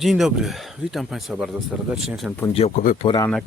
Dzień dobry, witam Państwa bardzo serdecznie ten poniedziałkowy poranek.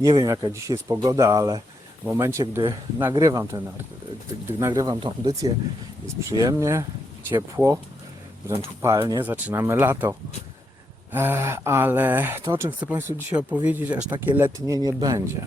Nie wiem jaka dziś jest pogoda, ale w momencie, gdy nagrywam, ten, gdy, gdy nagrywam tą audycję, jest przyjemnie, ciepło, wręcz upalnie, zaczynamy lato. E, Ale to, o czym chcę Państwu dzisiaj opowiedzieć, aż takie letnie nie będzie.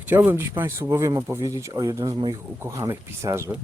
Chciałbym dziś Państwu bowiem opowiedzieć o jednym z moich ukochanych pisarzy.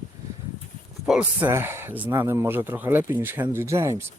W Polsce znanym może trochę lepiej niż Henry James,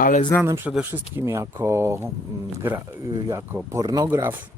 ale znanym przede wszystkim jako, mm, gra, jako pornograf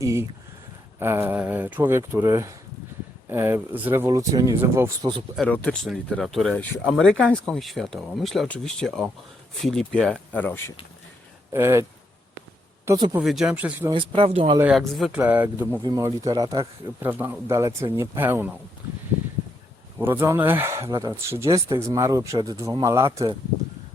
i e, człowiek, który e, zrewolucjonizował w sposób erotyczny literaturę amerykańską i światową. Myślę oczywiście o Filipie Rosie. E, to, co powiedziałem przed chwilą, jest prawdą, ale jak zwykle, gdy mówimy o literatach, prawda dalece niepełną. Urodzony w latach 30., zmarły przed dwoma laty,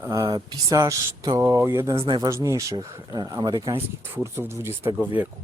e, pisarz to jeden z najważniejszych e, amerykańskich twórców XX wieku.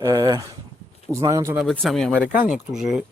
E, Uznają to nawet sami Amerykanie, którzy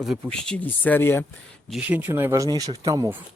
wypuścili serię 10 najważniejszych tomów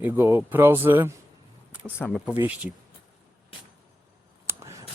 jego prozy, same powieści.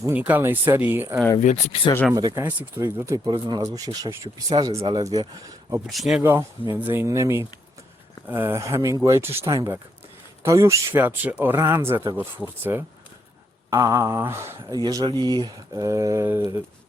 W unikalnej serii e, Wielcy Pisarze Amerykańscy, w której do tej pory znalazło się sześciu pisarzy zaledwie. Oprócz niego między innymi e, Hemingway czy Steinbeck. To już świadczy o randze tego twórcy, a jeżeli e,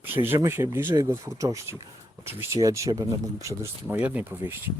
przyjrzymy się bliżej jego twórczości, oczywiście ja dzisiaj będę mówił przede wszystkim o jednej powieści,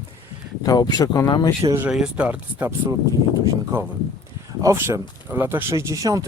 to przekonamy się, że jest to artysta absolutnie nietuzinkowy. Owszem, w latach 60.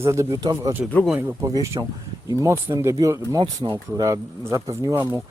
zadebiutował, znaczy drugą jego powieścią i mocnym debiu, mocną, która zapewniła mu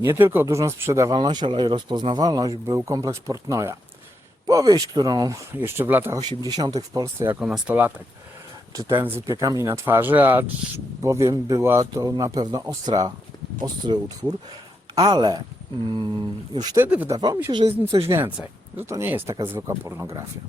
nie tylko dużą sprzedawalność, ale i rozpoznawalność, był kompleks Portnoja. Powieść, którą jeszcze w latach 80. w Polsce jako nastolatek czytałem z wypiekami na twarzy, a bowiem była to na pewno ostra, ostry utwór, ale mm, już wtedy wydawało mi się, że jest w nim coś więcej, że to nie jest taka zwykła pornografia.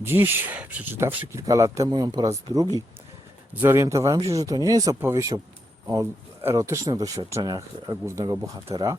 Dziś, przeczytawszy kilka lat temu ją po raz drugi, zorientowałem się, że to nie jest opowieść o, o erotycznych doświadczeniach głównego bohatera,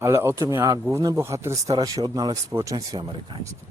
ale o tym, jak główny bohater stara się odnaleźć w społeczeństwie amerykańskim.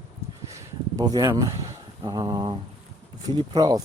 Bowiem e, Philip Roth,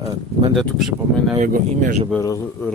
e, będę tu przypominał jego imię, żeby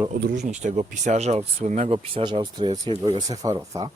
odróżnić tego pisarza od słynnego pisarza austriackiego Josefa Rotha.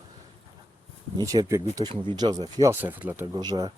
Nie cierpię, gdy ktoś mówi Józef, Józef, dlatego że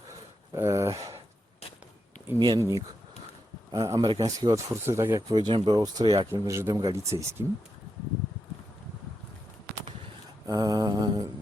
e, imiennik e, amerykańskiego twórcy, tak jak powiedziałem, był Austriakiem, Żydem galicyjskim. E,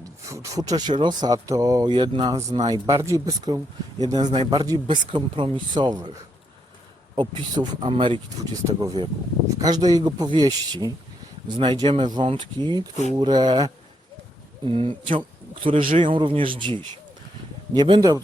Twórczość Rosa to jedna z najbardziej bezkom, jeden z najbardziej bezkompromisowych opisów Ameryki XX wieku. W każdej jego powieści znajdziemy wątki, które, mm, które żyją również dziś. Nie będę.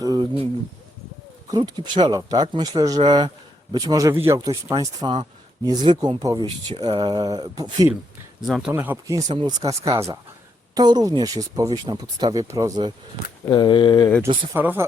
Krótki przelot, tak? Myślę, że być może widział ktoś z Państwa niezwykłą powieść, e, film z Antony Hopkinsem Ludzka skaza. To również jest powieść na podstawie prozy e, Josepha Rotha,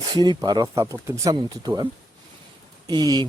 Filipa Rotha pod tym samym tytułem. I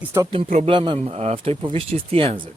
istotnym problemem e, w tej powieści jest język.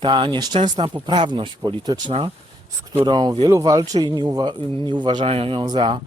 Ta nieszczęsna poprawność polityczna, z którą wielu walczy i nie, uwa- nie uważają ją za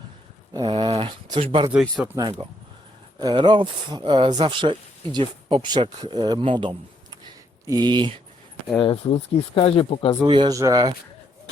coś bardzo istotnego. E, Roth e, zawsze idzie w poprzek e, modą. I e, w ludzkiej wskazie pokazuje, że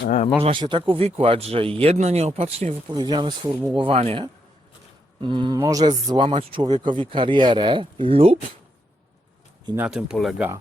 e, można się tak uwikłać, że jedno nieopatrznie wypowiedziane sformułowanie mm, może złamać człowiekowi karierę lub, i na tym polega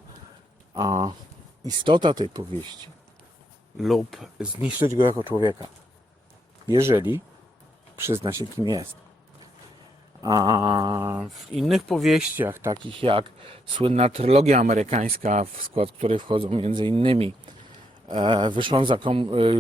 a, istota tej powieści, lub zniszczyć go jako człowieka, jeżeli przyzna się, kim jest. A w innych powieściach, takich jak słynna trylogia amerykańska, w skład której wchodzą między innymi e, Wyszłam za e,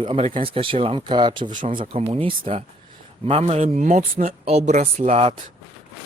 amerykańska sielanka, czy Wyszłam za komunistę, mamy mocny obraz lat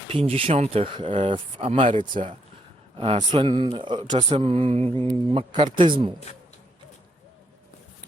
50. e, w Ameryce, e, słyn czasem makartyzmu,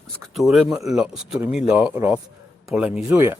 z, którym, z którymi Roth polemizuje,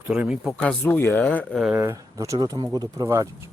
którymi pokazuje, e, do czego to mogło doprowadzić.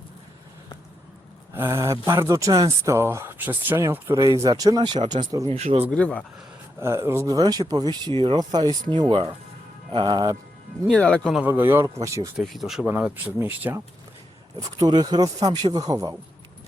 E, Bardzo często przestrzenią, w której zaczyna się, a często również rozgrywa e, rozgrywają się powieści Rotha is Newer, niedaleko Nowego Jorku, właściwie w tej chwili to chyba nawet przedmieścia, w których Roth sam się wychował.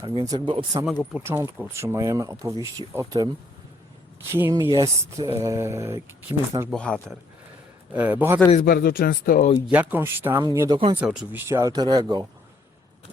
Tak więc jakby od samego początku otrzymujemy opowieści o tym, kim jest, kim jest nasz bohater. E, Bohater jest bardzo często jakąś tam, nie do końca oczywiście, alterego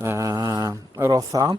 e, Rotha.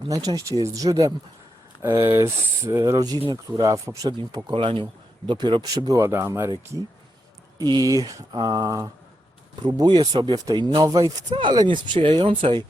Najczęściej jest Żydem e, z rodziny, która w poprzednim pokoleniu dopiero przybyła do Ameryki i próbuje sobie w tej nowej, wcale nie sprzyjającej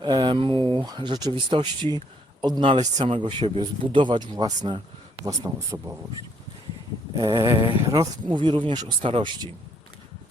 e, mu rzeczywistości odnaleźć samego siebie, zbudować własne, własną osobowość. E, Roth mówi również o starości.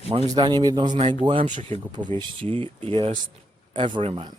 Moim zdaniem jedną z najgłębszych jego powieści jest Everyman.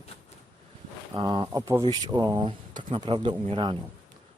Opowieść o tak naprawdę umieraniu.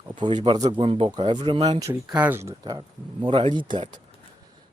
Opowieść bardzo głęboka. Everyman, czyli każdy, tak? Moralitet,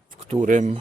w którym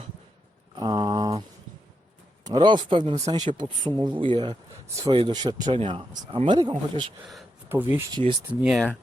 Roth w pewnym sensie podsumowuje swoje doświadczenia z Ameryką, chociaż w powieści jest nie,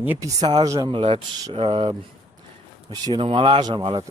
nie pisarzem, lecz e, właściwie no malarzem, ale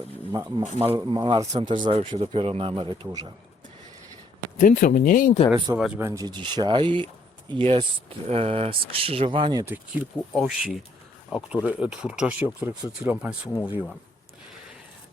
malarstwem też zajął się dopiero na emeryturze. Tym, co mnie interesować będzie dzisiaj, jest e, skrzyżowanie tych kilku osi o który, twórczości, o których przed chwilą Państwu mówiłem.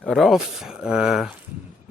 Roth e,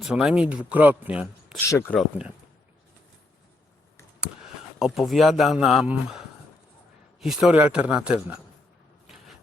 co najmniej dwukrotnie, trzykrotnie opowiada nam historie alternatywne.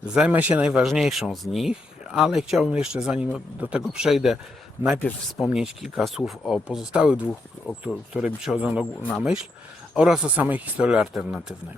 Zajmę się najważniejszą z nich, ale chciałbym jeszcze, zanim do tego przejdę, najpierw wspomnieć kilka słów o pozostałych dwóch, o któ- które mi przychodzą do, na myśl, oraz o samej historii alternatywnej.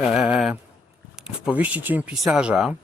E, w powieści Cień Pisarza,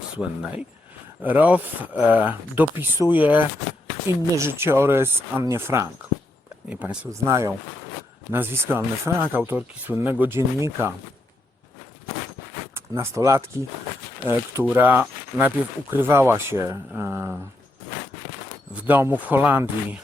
słynnej, Roth e, dopisuje inny życiorys Annie Frank. Nie Państwo znają nazwisko Anny Frank, autorki słynnego dziennika nastolatki, e, która najpierw ukrywała się e, w domu w Holandii,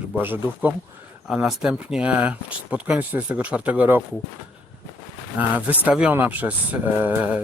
że była Żydówką, a następnie pod koniec 1944 roku e, wystawiona przez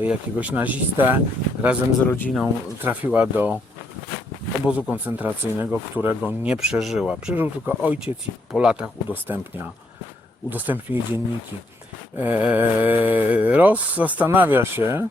jakiegoś nazistę razem z rodziną trafiła do obozu koncentracyjnego, którego nie przeżyła. Przeżył tylko ojciec i po latach udostępnia, udostępnił dzienniki. Eee, Ross zastanawia się,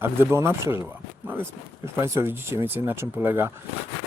a gdyby ona przeżyła. No więc już Państwo widzicie więcej na czym polega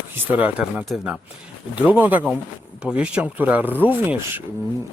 historia alternatywna. Drugą taką powieścią, która również mm,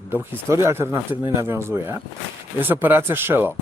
do historii alternatywnej nawiązuje, jest operacja Sherlock.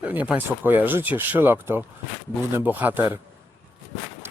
Pewnie Państwo kojarzycie, Sherlock to główny bohater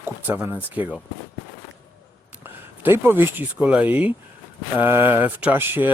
kupca weneckiego. W tej powieści z kolei e, w czasie,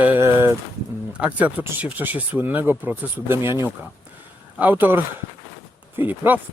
mm, akcja toczy się w czasie słynnego procesu Demianiuka. Autor Filip Roth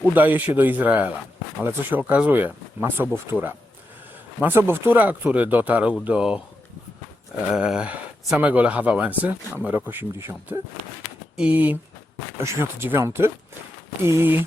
udaje się do Izraela, ale co się okazuje? Ma sobowtóra. Ma sobowtóra, który dotarł do e, samego Lecha Wałęsy, mamy rok 80 i 89 i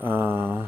e,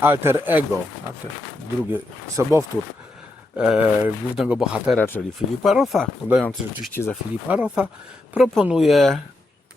alter ego, drugi sobowtór e, głównego bohatera, czyli Filipa Rotha, podający rzeczywiście za Filipa Rotha, proponuje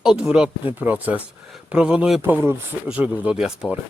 odwrotny proces, proponuje powrót Żydów do diaspory.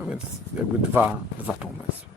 No więc jakby dwa, dwa pomysły.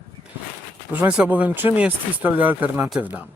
Proszę Państwa, bowiem czym jest historia alternatywna?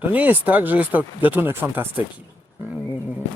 To nie jest tak, że jest to gatunek fantastyki.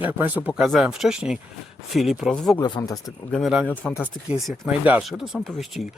Jak Państwu pokazałem wcześniej, Philip Roth w ogóle fantastyk, generalnie od fantastyki jest jak najdalszy. To są powieści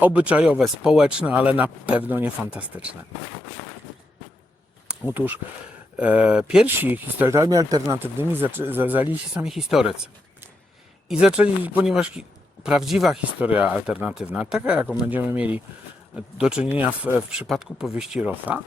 obyczajowe, społeczne, ale na pewno nie fantastyczne. Otóż e, pierwsi historykami alternatywnymi zazali się sami historycy. I zaczęli, ponieważ hi- prawdziwa historia alternatywna, taka jaką będziemy mieli do czynienia w, w przypadku powieści Rotha,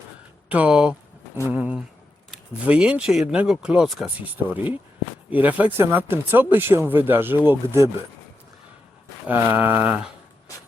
to mm, wyjęcie jednego klocka z historii i refleksja nad tym, co by się wydarzyło, gdyby. Eee,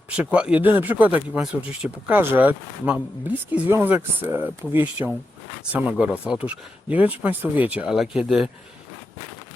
przykład, jedyny przykład, jaki Państwu oczywiście pokażę, ma bliski związek z e, powieścią samego Rotha. Otóż nie wiem, czy Państwo wiecie, ale kiedy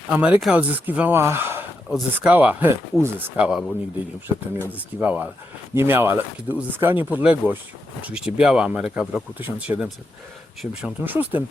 Ameryka odzyskiwała, odzyskała, he, uzyskała, bo nigdy nie przedtem nie odzyskiwała, ale nie miała, ale kiedy uzyskała niepodległość, oczywiście biała Ameryka w roku 1776, e,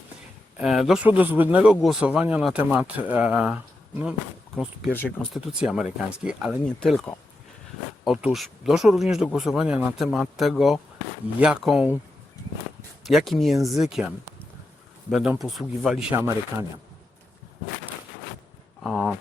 doszło do słynnego głosowania na temat e, no, pierwszej konstytucji amerykańskiej, ale nie tylko. Otóż doszło również do głosowania na temat tego, jaką, jakim językiem będą posługiwali się Amerykanie.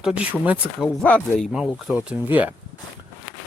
To dziś umyka uwadze i mało kto o tym wie,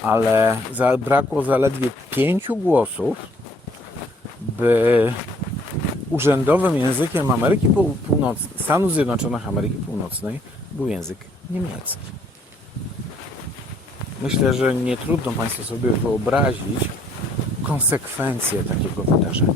ale zabrakło zaledwie pięciu głosów, by urzędowym językiem Ameryki Pół- Północnej, Stanów Zjednoczonych Ameryki Północnej był język niemiecki. Myślę, że nie trudno Państwu sobie wyobrazić konsekwencje takiego wydarzenia.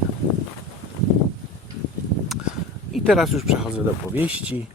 I teraz już przechodzę do powieści.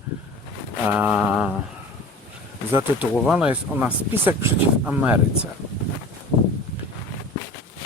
Zatytułowana jest ona Spisek przeciw Ameryce.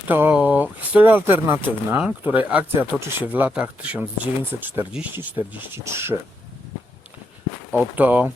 To historia alternatywna, której akcja toczy się w latach 1940-43. Oto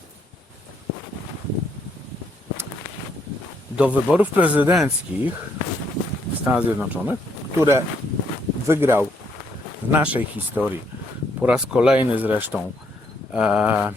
do wyborów prezydenckich w Stanach Zjednoczonych, które wygrał w naszej historii po raz kolejny zresztą e,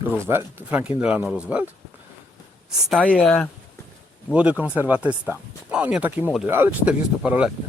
Roosevelt, Franklin Delano Roosevelt, staje młody konserwatysta. No nie taki młody, ale 40-paroletni.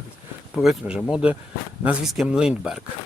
Powiedzmy, że młody, nazwiskiem Lindbergh.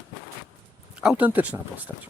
Autentyczna postać.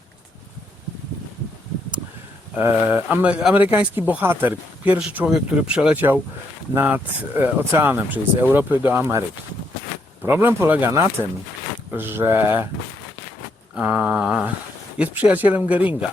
E, Ame- amerykański bohater, pierwszy człowiek, który przeleciał nad e, oceanem, czyli z Europy do Ameryki. Problem polega na tym, że jest przyjacielem Geringa.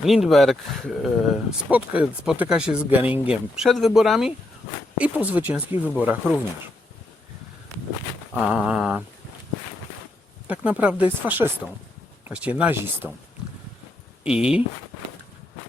Lindbergh e, spotka, spotyka się z Geringiem przed wyborami i po zwycięskich wyborach również. A tak naprawdę jest faszystą, właściwie nazistą. I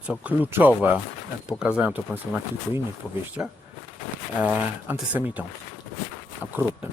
co kluczowe, jak pokazałem to Państwu na kilku innych powieściach, e, antysemitą. Okrutnym.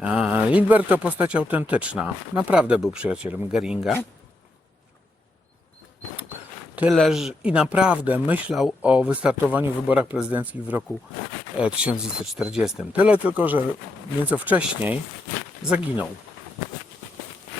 E, Lindbergh to postać autentyczna. Naprawdę był przyjacielem Geringa. Tyle, że i naprawdę myślał o wystartowaniu w wyborach prezydenckich w roku e, 1940. Tyle tylko, że nieco wcześniej zaginął.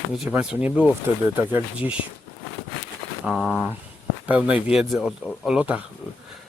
Wiecie Państwo, nie było wtedy tak jak dziś a, pełnej wiedzy o, o, o lotach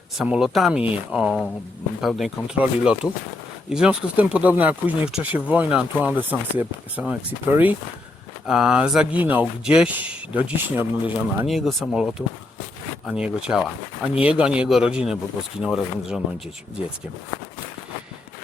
samolotami, o pełnej kontroli lotów. I w związku z tym, podobnie jak później w czasie wojny Antoine de Saint-Exupéry zaginął gdzieś, do dziś nie odnaleziono ani jego samolotu, ani jego ciała. Ani jego, ani jego rodziny, bo zginął razem z żoną i dzieckiem.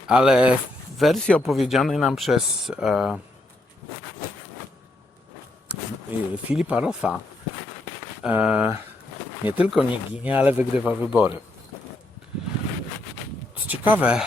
Ale w wersji opowiedzianej nam przez e, Filipa Rotha e, nie tylko nie ginie, ale wygrywa wybory. Co ciekawe,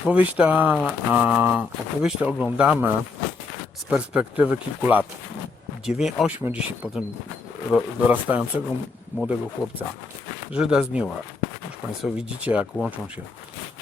opowieść ta, opowieść ta oglądamy z perspektywy kilku lat. 8, 10 potem dorastającego młodego chłopca, Żyda z. Już Państwo widzicie, jak łączą się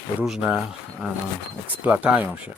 różne, e, jak splatają się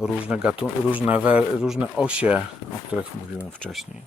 różne, różne, różne osie, o których mówiłem wcześniej.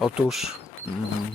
Otóż mm,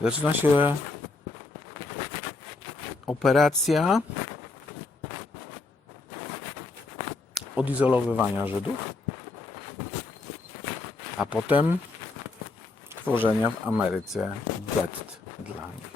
zaczyna się operacja odizolowywania Żydów, a potem tworzenia w Ameryce gett dla nich.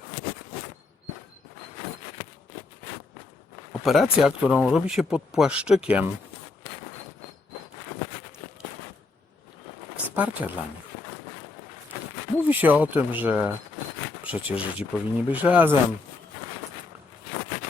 Operacja, którą robi się pod płaszczykiem wsparcia dla nich. Mówi się o tym, że przecież Żydzi powinni być razem,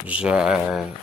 że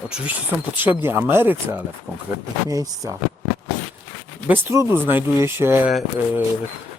oczywiście są potrzebni Ameryce, ale w konkretnych miejscach. Bez trudu znajduje się y,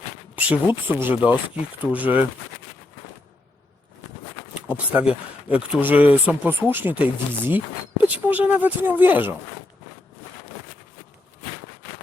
przywódców żydowskich, którzy obstawia, którzy są posłuszni tej wizji, być może nawet w nią wierzą.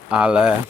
Ale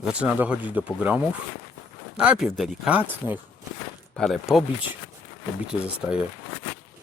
zaczyna dochodzić do pogromów. Najpierw delikatnych, parę pobić. Pobity zostaje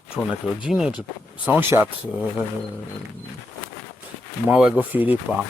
członek rodziny, czy sąsiad e, małego Filipa.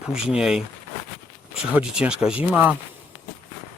Później przychodzi ciężka zima,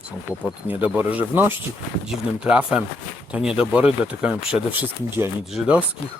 są kłopoty, niedobory żywności. Dziwnym trafem te niedobory dotykają przede wszystkim dzielnic żydowskich.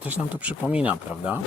Coś nam to przypomina, prawda?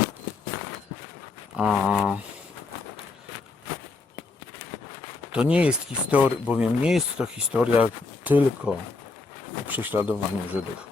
A... To nie jest historia, bowiem nie jest to historia tylko o prześladowaniu Żydów.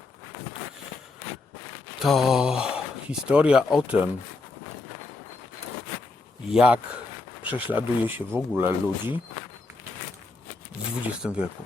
To historia o tym, jak prześladuje się w ogóle ludzi w XX wieku.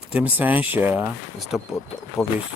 W tym sensie jest to po- to opowieść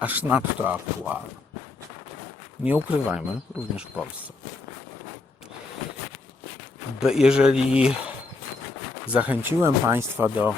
aż nadto aktualna. Nie ukrywajmy, również w Polsce. Jeżeli zachęciłem Państwa do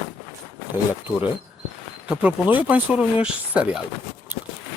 tej lektury, to proponuję Państwu również serial.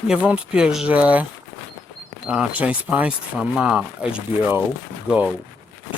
Nie wątpię, że a, część z Państwa ma HBO Go,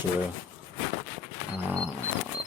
czy a,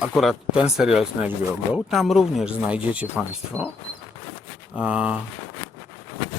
akurat ten serial jest na HBO Go. Tam również znajdziecie Państwo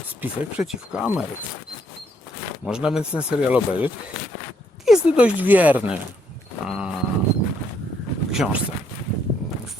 spisek przeciwko Ameryce. Można więc ten serial obejrzeć. Jest dość wierny książce.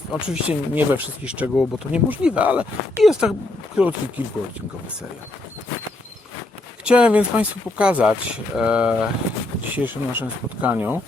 Oczywiście nie we wszystkich szczegółach, bo to niemożliwe, ale jest tak krótki, kilkuodcinkowy serial. Chciałem więc Państwu pokazać e, w dzisiejszym naszym spotkaniu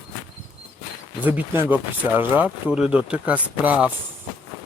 wybitnego pisarza, który dotyka spraw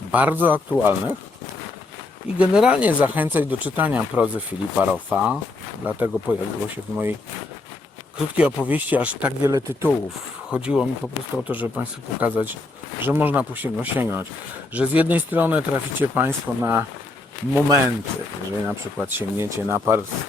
bardzo aktualnych i generalnie zachęcać do czytania prozy Filipa Roffa. Dlatego pojawiło się w mojej krótkiej opowieści aż tak wiele tytułów. Chodziło mi po prostu o to, żeby Państwu pokazać, że można po sięgnąć. Że z jednej strony traficie Państwo na momenty, jeżeli na przykład sięgniecie na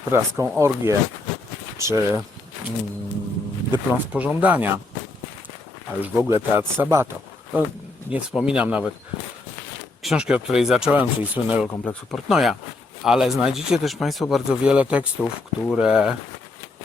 praską orgię, czy mm, dyplom z pożądania, a już w ogóle teatr Sabato. No, nie wspominam nawet książki, od której zacząłem, czyli słynnego kompleksu Portnoja, ale znajdziecie też Państwo bardzo wiele tekstów, które,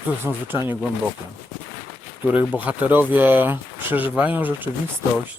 które są zwyczajnie głębokie, w których bohaterowie przeżywają rzeczywistość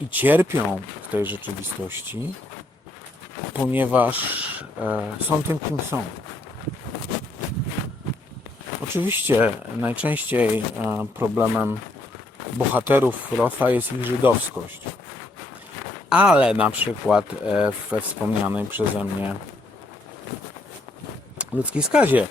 i cierpią w tej rzeczywistości, ponieważ e, są tym, kim są. Oczywiście najczęściej e, problemem bohaterów Rotha jest ich żydowskość. Ale na przykład e, we wspomnianej przeze mnie ludzkiej skazie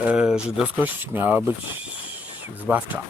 e, żydowskość miała być zbawcza.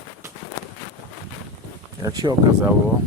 Jak się okazało,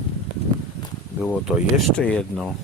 było to jeszcze jedno.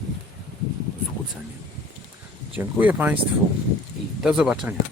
Dziękuję Państwu i do zobaczenia.